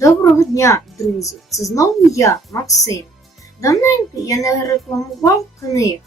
Доброго дня, друзі! Це знову я, Максим. Давненько я не рекламував книг.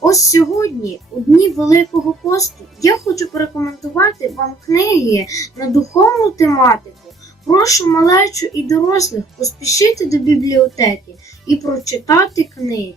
Ось сьогодні, у дні Великого посту, я хочу порекомендувати вам книги на духовну тематику. Прошу малечу і дорослих поспішити до бібліотеки і прочитати книги.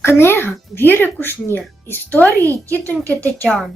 Книга Віри Кушнір. Історії тітоньки Тетяни.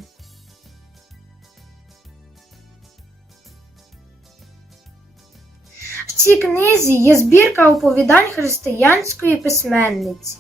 В цій книзі є збірка оповідань християнської письменниці.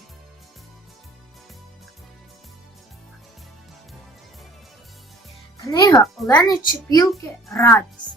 Книга Олени Чепілки Радість.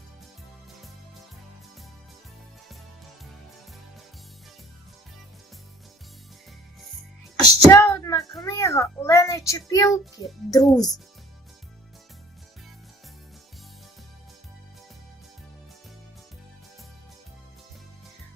Ще одна книга Олени Чепілки Друзі.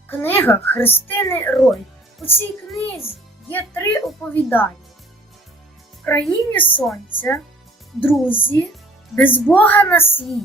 Книга Христини Рой. У цій книзі є три оповідання: В країні сонця, друзі, без Бога на світ.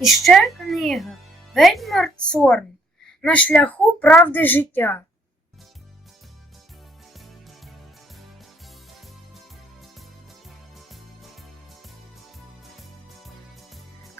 І ще книга Ведьмар Цорн на шляху правди життя.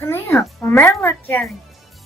Книга Памела Кеннеді,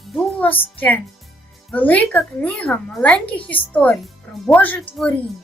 Дуглас Кеннеді. Велика книга маленьких історій про Боже творіння.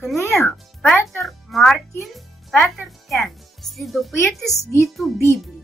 Книга Петер Мартін Петер Кеннеді. Слідопити світу Біблії.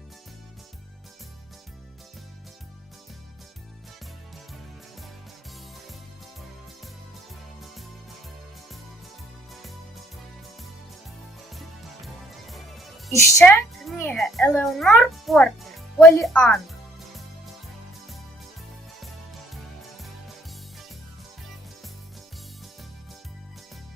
І ще книги Елеонор Портер Поліан.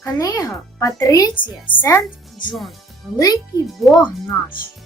Книга Патриція Сент Джон Великий Бог наш.